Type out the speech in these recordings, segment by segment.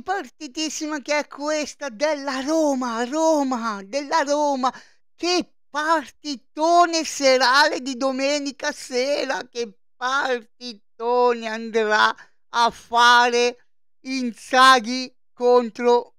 Partitissima che è questa della Roma, Roma, della Roma. Che partitone serale di domenica sera, che partitone andrà a fare Inzaghi contro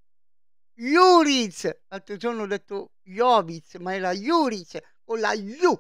Juric. L'altro giorno ho detto Jovic, ma era Juric con la Ju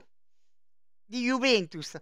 di Juventus.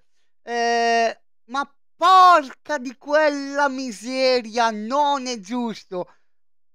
Eh, ma porca di quella miseria, non è giusto.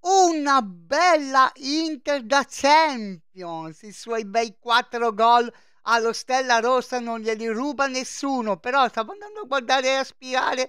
Una bella Inter da Champions, i suoi bei quattro gol allo Stella Rossa non glieli ruba nessuno, però stavo andando a guardare e a spiare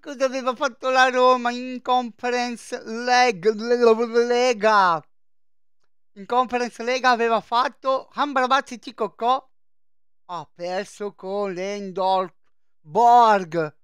cosa aveva fatto la Roma in Conference Leg, Lega. In Conference Lega aveva fatto Ambravazzi Cicocò, ha perso con l'Endorf Borg.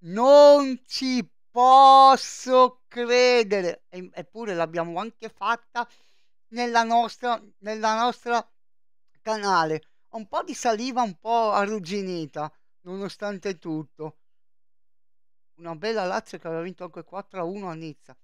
Non ci posso credere. Eppure l'abbiamo anche fatta nella nostra, nella nostra canale. Un po' di saliva un po' arrugginita, nonostante tutto. Una bella Lazio che aveva vinto anche 4-1 a Nizza.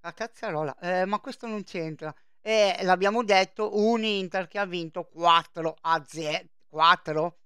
La cazzarola. Eh, ma questo non c'entra. E l'abbiamo detto, un Inter che ha vinto 4 a 0. 4?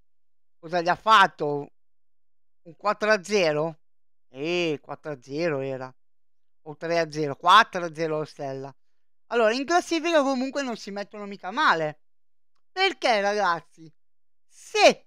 Cosa gli ha fatto? Un 4 a 0? Eh, 4 a 0 era. O 3 a 0. 4 a 0 Stella. Allora, in classifica comunque non si mettono mica male. Perché ragazzi? Se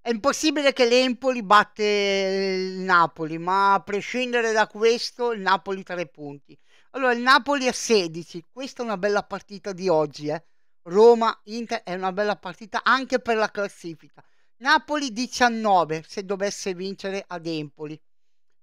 è impossibile che l'Empoli batte il Napoli, ma a prescindere da questo, il Napoli 3 punti. Allora, il Napoli a 16. Questa è una bella partita di oggi, eh. Roma-Inter è una bella partita anche per la classifica. Napoli 19 se dovesse vincere ad Empoli.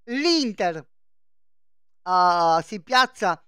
L'Inter uh, si piazza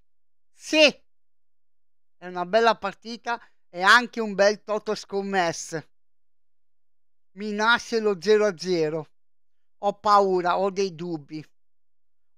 se è una bella partita e anche un bel toto scommesse. Mi nasce lo 0-0. Ho paura, ho dei dubbi.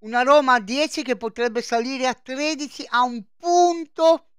Una Roma a 10 che potrebbe salire a 13 a un punto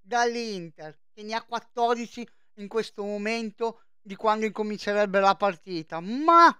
dall'Inter, che ne ha 14 in questo momento di quando incomincerebbe la partita. Ma,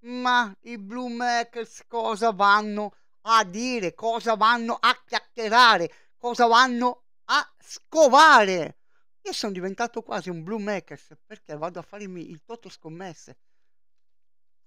ma i Blue Makers cosa vanno a dire? Cosa vanno a chiacchierare? Cosa vanno a scovare? Io sono diventato quasi un Blue Makers perché vado a farmi il toto scommesse.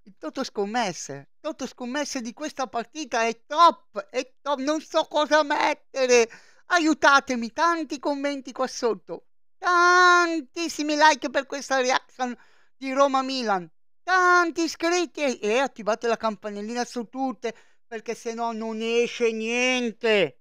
Il toto scommesse, toto scommesse di questa partita è top, è top, non so cosa mettere. Aiutatemi, tanti commenti qua sotto tantissimi like per questa reaction di Roma Milan. Tanti iscritti e attivate la campanellina su tutte perché se no non esce niente.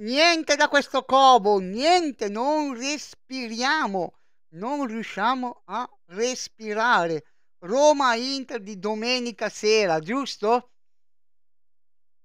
Niente da questo covo niente non respiriamo non riusciamo a respirare. Roma Inter di domenica sera giusto?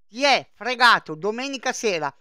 ti è fregato domenica sera?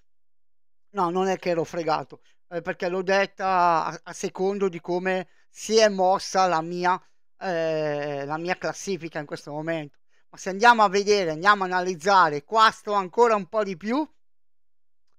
No non è che ero fregato eh, perché l'ho detta a, a, secondo di come si è mossa la mia, eh, la mia classifica in questo momento. Ma se andiamo a vedere, andiamo a analizzare qua sto ancora un po' di più,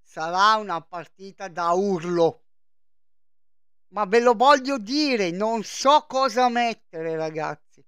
sarà una partita da urlo. Ma ve lo voglio dire, non so cosa mettere, ragazzi.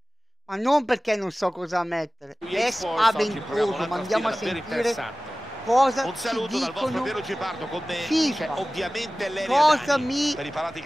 Ma non perché non so cosa mettere, è spaventoso, ma andiamo a sentire cosa un saluto dal vostro Piero Gipardo con me FIFA, ovviamente lei cosa mi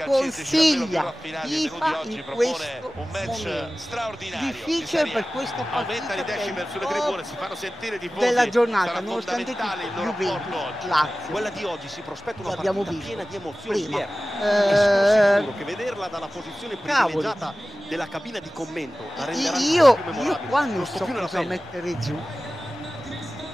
consiglia FIFA in questo un match momento. straordinario difficile per questa partita di decibel sulle tribune si fanno sentire i tifosi. della giornata nonostante il loro Juventus oggi. Lazio. Quella di oggi si prospetta una partita visto. piena di emozioni prima eh, sicuro che vederla dalla posizione cavoli. privilegiata della cabina di commento la renderà io, io qua non so cosa mettere giù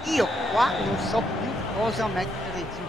io qua non so più cosa mettere giù.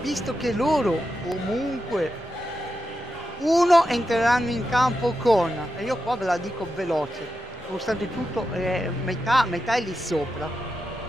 Visto che loro comunque uno entreranno in campo con e io qua ve la dico veloce nonostante tutto eh, metà, metà è lì sopra.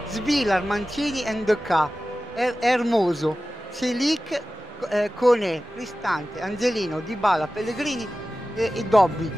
Svilar, Mancini e Ndk er- Ermoso. Celic eh, Cone, Cristante, Angelino, Dybala, Pellegrini e, e Dobbik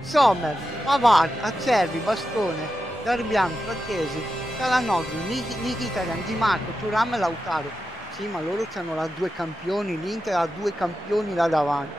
Sommer, Pavard, Acerbi, Bastone Darbian, Frattesi, Calanoglu, Niki- Mkhitaryan, Di Marco, Turam e Lautaro. Sì, ma loro hanno là due campioni, l'Inter ha due campioni là davanti.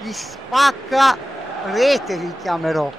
Gli spacca rete li chiamerò.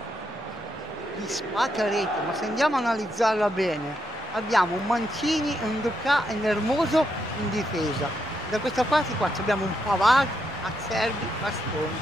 di spaccarete, ma se andiamo a analizzarla bene, abbiamo un Mancini, un Ducà e un Hermoso in difesa. Da questa parte qua abbiamo un Pavard, Acerbi, Bastoni.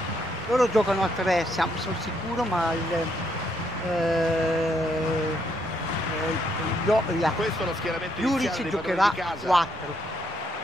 Loro giocano a tre, siamo, sono sicuro, ma il... Eh, eh, la, Questo è lo schieramento Juric giocherà a padroni di casa. 4.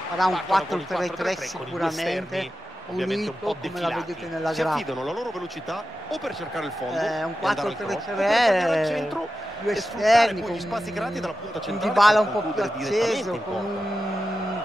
Farà un Partono con il 4-3-3 4-3-3 con i due sicuramente. un Unito po' come la vedete nella Si graffa. affidano alla loro velocità o per cercare il fondo, Eh, un e andare al 4-3-3, cross, o per tagliare al centro due esterni con gli spazi creati dalla punta un centrale Dybala per un po' più acceso, con un,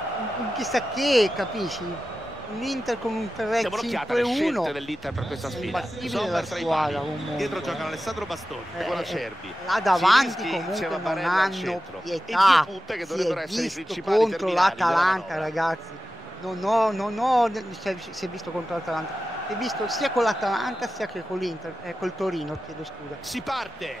un chissà che, capisci? Un Inter con un Diamo un'occhiata alle 3-5-1 scelte dell'Inter per questa sfida. Sommer tra i pali. Dietro giocano Alessandro Bastoni, Eh, con eh, Acerbi. là davanti Zielinski comunque non hanno centro. E pietà due punte che si dovrebbero essere i principali contro l'Atalanta ragazzi non ho, non ho si è, si è visto contro l'Atalanta si è visto sia con l'Atalanta sia che con l'Inter eh, col Torino chiedo scusa Si parte.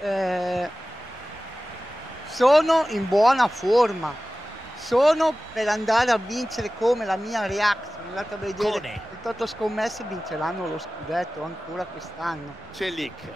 Eh, sono in buona forma sono per andare a vincere come la mia reaction andate a vedere Cone. il Toto Scommesse vinceranno lo scudetto ancora quest'anno C'è Lick.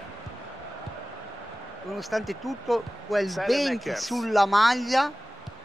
nonostante tutto quel Selemakers. 20 sulla maglia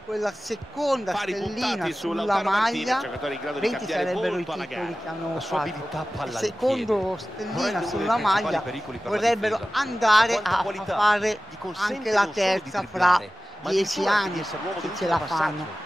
quella seconda Pari stellina sulla maglia giocatore in grado di 20 cambiare sarebbero i titoli che hanno La sua fatto secondo stellina sulla maglia vorrebbero difesa. andare a, a fare anche la terza fra dribblare, ma 10 addirittura anche di anni se ce la passaggio. fanno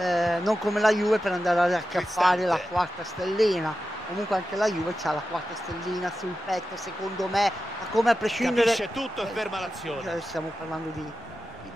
Eh, non come la Juve per andare ad acchiappare la quarta stellina comunque anche la Juve ha la quarta stellina sul petto secondo me ma come a prescindere Capisce tutto e ferma l'azione. eh, stiamo parlando di,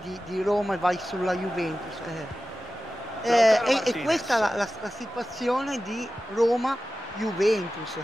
di- di Roma e vai sulla Juventus. eh. Eh, e, e questa è la, la- la situazione di Roma-Juventus.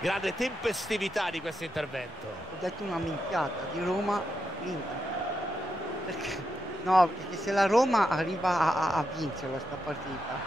Grande tempestività di questo intervento. Ho detto una minchiata di Roma-Inter. Perché, no, perché se la Roma arriva a, a- vincere questa partita,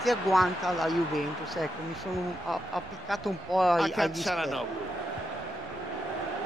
si agguanta la Juventus. Ecco, mi sono appiccato un po' ai, agli. Cialanoglu.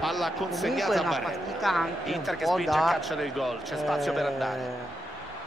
Palla consegnata a Barella. Inter che spinge da, a caccia del gol, c'è spazio per andare. eh,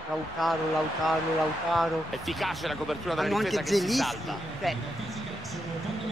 Lautaro, Lautaro, Lautaro. Efficace la copertura della Hanno difesa anche che Zelischi, salva. cioè,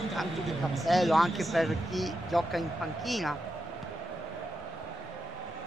tanto di cappello anche per chi gioca in panchina.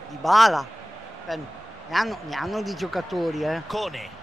Di bala. Cioè, ne, hanno, ne hanno di giocatori, eh. Cone.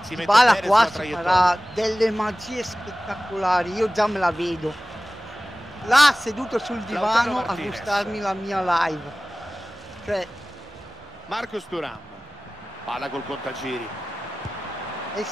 Si bala qua farà delle magie spettacolari, io già me la vedo. Là seduto sul divano a gustarmi la mia live. Cioè, Marcus Thuram. Palla col contagiri. Il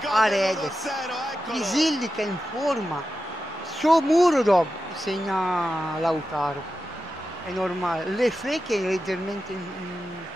gol Paredes. del 1-0, eccolo. Pisilli che è in forma. Shomurodov segna Lautaro. È normale. Le Frecche è leggermente un,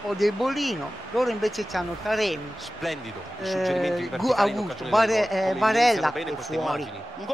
po' debolino. Loro invece hanno Taremi. Splendido, il Eh, suggerimento in Gu- verticale in Augusto, Bare- eh, Barella fuori.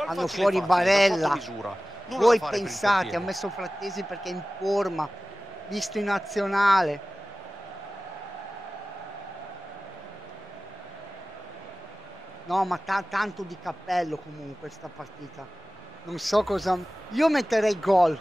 Hanno fuori Barella. Voi il pensate, ha messo Frattesi perché è in forma, visto in nazionale. No, ma ta- tanto di cappello comunque sta partita. Non so cosa... Io metterei gol.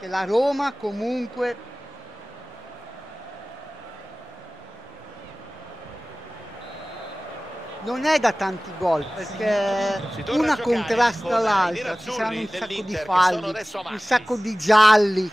Perché la Roma comunque... Non è da tanti gol perché una contrasta l'altra, ci saranno un sacco di che falli, un sacco di gialli,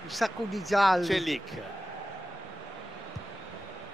un sacco di gialli.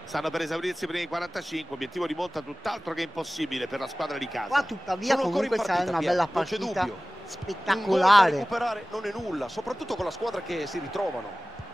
Stanno per esaurirsi i primi 45, obiettivo di monta tutt'altro che impossibile per la squadra di casa. Qua tuttavia Sono comunque sarà partita, una Pier, bella non c'è partita dubbio. Spettacolare. recuperare non è nulla, soprattutto con la squadra che si ritrovano.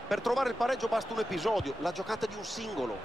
Per trovare il pareggio basta un episodio, la giocata di un singolo.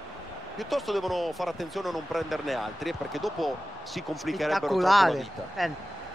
Piuttosto devono fare attenzione a non prenderne altri, eh, perché dopo si complicherebbero troppo la vita. È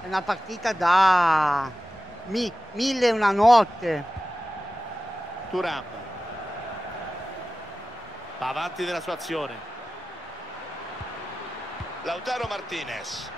una partita da mi- mille e una notte. Turam. Va avanti nella sua azione. Lautaro Martinez.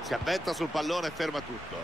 Si avventa sul pallone e ferma tutto.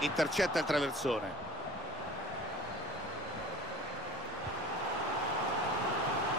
Intercetta il traversone.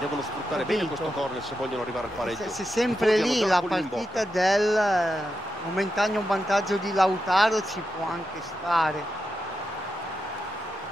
Devono sfruttare bene questo corner se vogliono arrivare al pareggio. Se, se sempre lì la partita del eh, momentaneo vantaggio di Lautaro ci può anche stare.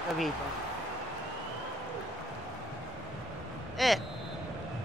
Capito? Eh,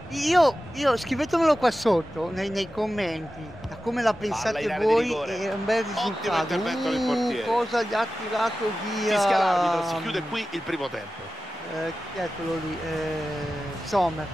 io, io scrivetemelo qua sotto nei, nei commenti, da come la pensate voi è un bel Ottimo risultato. intervento del Uh, portiere. cosa gli ha tirato via? Fischia l'arbitro, si chiude qui il primo tempo. Eh, quello lì? Eh, Sommer.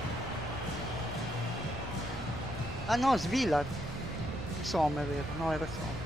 Ah no, Svillar. Sommer era, no era Sommer.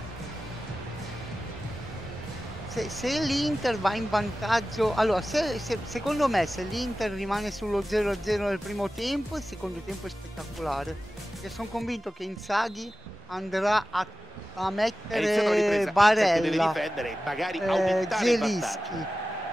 Se, se l'Inter va in vantaggio, allora se- se- secondo me se l'Inter rimane sullo 0-0 nel primo tempo, il secondo tempo è spettacolare. Perché sono convinto che Inzaghi andrà a, a mettere che deve Barella difendere magari eh. Zelinski,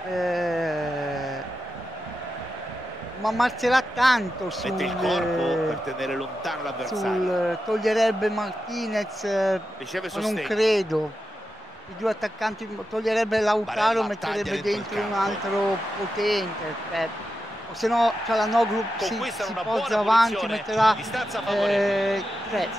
eh, ma marcerà tanto sul, Mette il corpo per eh, tenere lontano l'avversario. sul toglierebbe Martinez, eh, Riceve non credo. I due attaccanti toglierebbe Lautaro, metterebbe dentro un altro potente. cioè, o se no, cioè la Noglu si, si poggia avanti, posizione, metterà eh, cioè,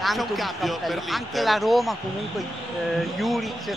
tanto cambio per. Anche la Roma comunque eh, Juric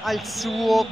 ha il suo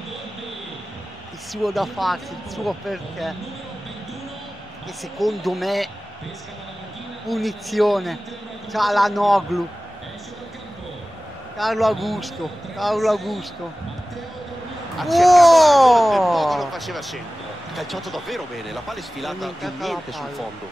il suo da farsi, il suo perché. E secondo me punizione. C'ha la Noglu. Carlo Augusto, Carlo Augusto. Ha l'angolo, per Oh! poco lo faceva. Ha calciato davvero bene, la palla è sfilata più niente sul fondo.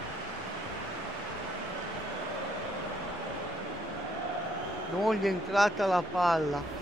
Non gli è entrata la palla.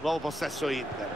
Nuovo possesso Inter.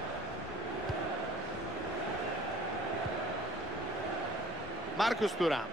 Marcus Thuram.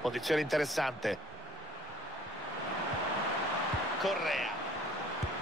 Posizione interessante. Correa.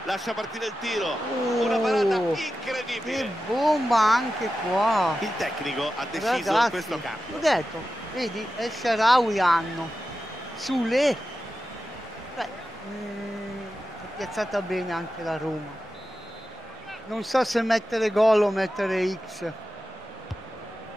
Lascia partire il tiro. Una parata Oh, Che incredibile. bomba anche qua. Il tecnico ha deciso Ragazzi, questo ho cambio. detto, vedi, El Sharawi hanno Sule. Beh, mm, è piazzata bene anche la Roma. Non so se mettere gol o mettere X.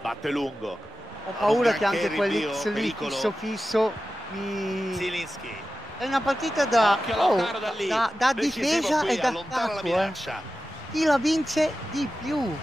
Batte lungo. Ho paura che anche quell'X lì fisso fisso mi... Zilinski. È una partita da, oh, da da, da difesa qui, e allontana la d'attacco. Eh. Chi la vince di più?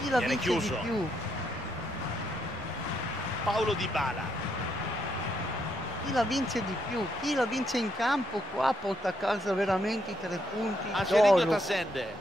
Chi la Viene vince chiuso. di più? Paolo Di Bala. Chi la vince di più? Chi la vince in campo qua porta a casa veramente i tre punti Angelino d'oro. Tasende.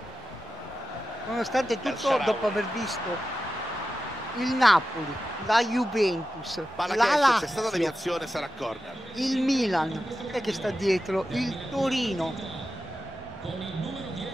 Nonostante tutto, dopo aver visto il Napoli, la Juventus, Palla la esce, c'è stata Lazio, deviazione, sarà corner. il Milan, è che sta dietro? Il Torino.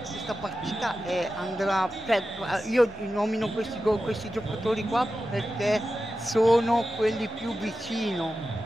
Questa partita è, andrà, cioè, io nomino questi, questi giocatori qua perché sono quelli più vicino,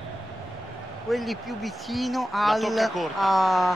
quelli più vicino al, a-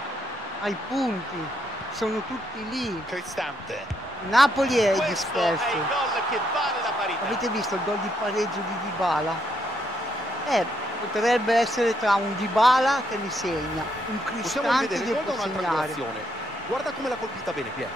ai punti, sono tutti lì. Cristante. Napoli è disperso. vale. Avete visto il gol di pareggio di Dybala? Eh, potrebbe essere tra un Dybala che mi segna, un Cristante che può segnare. Guarda come l'ha colpita bene Pier.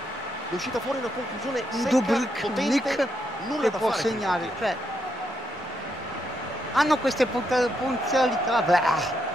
È uscita fuori una conclusione secca, Dubrovnik potente, nulla che può segnare. Cioè, hanno queste pot- potenzialità, beh,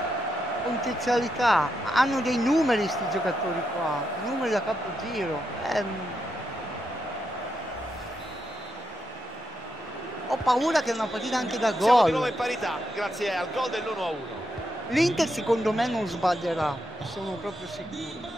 potenzialità, hanno dei numeri sti giocatori qua, numeri da capogiro. Ehm, ho paura che è una partita anche da Siamo di gol. nuovo in parità, grazie al gol dell'1-1. L'Inter secondo me non sbaglierà, sono proprio sicuro.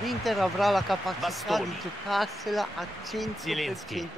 L'Inter avrà la capacità Bastoni. di giocarsela a 100%. Zilinski.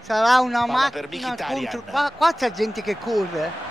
Sarà una Palla macchina contro... Qua, qua c'è gente che corre.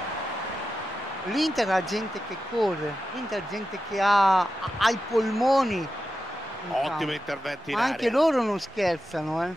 L'Inter ha gente che corre, l'Inter ha gente che ha, ha i polmoni. in Ottimo campo. intervento in Ma anche area. loro non scherzano, eh.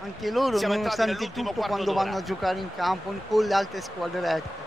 Anche loro, Siamo nonostante tutto, quando vanno a giocare in campo con le altre squadrette.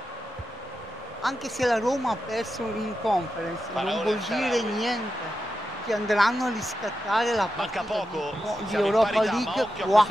Anche se la Roma ha perso in conference, Paraone non vuol dire niente. Che andranno a riscattare la Manca poco, di, di Europa parità, League qua.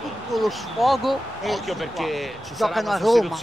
Tutto lo sfogo e Occhio perché ci giocano a Roma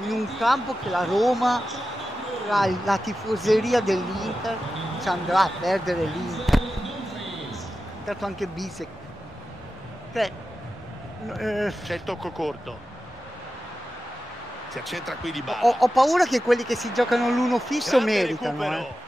in un campo che la Roma tra la tifoseria dell'Inter ci andrà a perdere l'Inter. Intanto anche Bisek. Cioè, eh, C'è il tocco corto. Si accentra qui di Bala. ho, ho paura che quelli che si giocano l'uno fisso Grande meritano.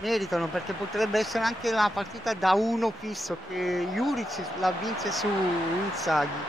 Meritano perché potrebbe essere anche una partita da uno fisso che Juric la vince su Inzaghi.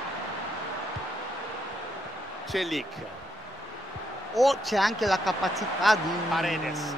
C'è Lick. O c'è anche la capacità di, Paredes.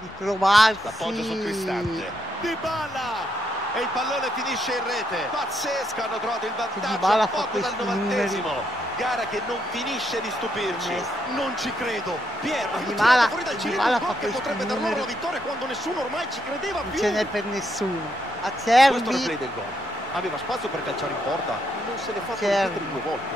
di trovarsi L'appoggio sul Cristante. Di Bala! E il pallone finisce in rete. Pazzesco, hanno trovato il vantaggio poco dal novantesimo. Gara che non finisce di stupirci. Messi. Non ci credo. Pier, ha Dybala- fuori dal gol che potrebbe dar loro numeri. la vittoria quando nessuno ormai ci credeva non più. ce n'è per nessuno. A Questo replay del gol. Aveva spazio per calciare in porta, non se ne fa ripetere due volte.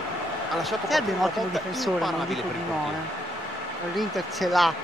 Ha lasciato Cerbi è un ottimo difensore, non dico di no. Eh. L'Inter ce l'ha,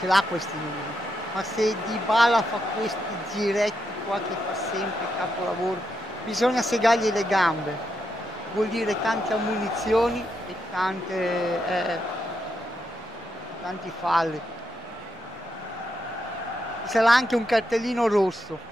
ce l'ha questi numeri. Ma se Dybala fa questi giretti qua che fa sempre capolavoro, bisogna segargli le gambe. Vuol dire tante ammunizioni e tante, eh, tanti falli. Ci sarà anche un cartellino rosso.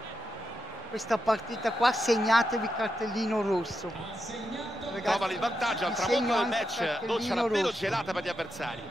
Questa partita qua segnatevi cartellino rosso. Ragazzi, Trovano il vantaggio al tramonto del match. Doccia davvero rosso. gelata per gli avversari.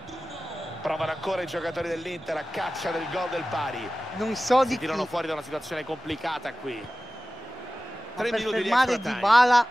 Provano ancora i giocatori dell'Inter a caccia del gol del pari. Non so di Si chi, tirano fuori da una situazione complicata qui. ma Tre per minuti di fermare extra time. Dybala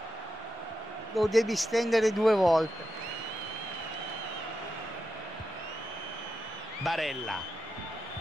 lo devi stendere due volte. Barella.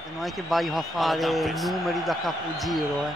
E non è che vai a fare numeri da capogiro, eh.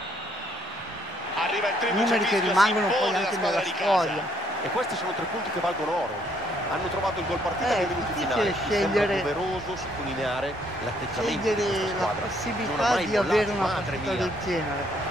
Arriva il numeri che rimangono poi anche nella di storia. E questi sono tre punti che valgono oro. Hanno trovato il gol partita Eh, nei minuti finali. Scegliere- doveroso sottolineare l'atteggiamento di questa la squadra. Ha possibilità di avere una partita del genere.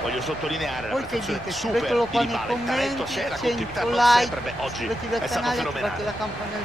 Voglio sottolineare la Voi che prestazione dite? super di Dybala. Il talento commenti, c'è, la 100 continuità non like, sempre. Beh, oggi è stato fenomenale. la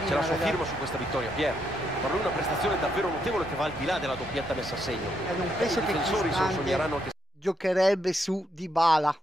C'è la sua firma su questa vittoria, Pier. Per lui una prestazione davvero notevole che va al di là della doppietta messa a segno. Eh, non penso I che difensori se lo sogneranno anche giocherebbe su Dybala.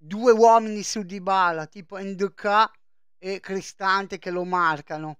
Due uomini su Dybala, tipo Ndk e Cristante che lo marcano.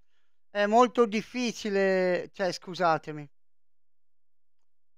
È molto difficile, cioè scusatemi,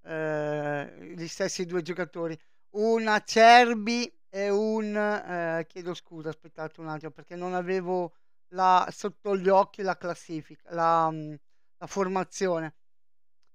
eh, gli stessi due giocatori, un Acerbi e un, eh, chiedo scusa, aspettate un attimo perché non avevo la, sotto gli occhi la classifica, la, mm, la formazione.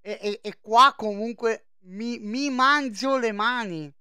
E, e- e qua comunque mi, mi mangio le mani,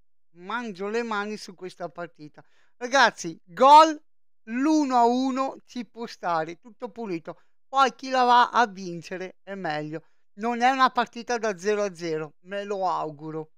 mangio le mani su questa partita. Ragazzi, gol l'1 a 1 ci può stare, tutto pulito. Poi chi la va a vincere è meglio. Non è una partita da 0 a 0, me lo auguro.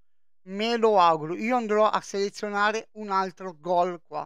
Me lo auguro. Io andrò a selezionare un altro gol qua.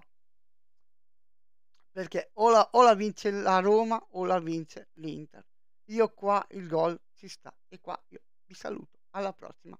Perché o la, o la vince la Roma o la vince l'Inter. Io qua il gol ci sta. E qua io vi saluto. Alla prossima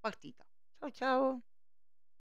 partita. Ciao ciao.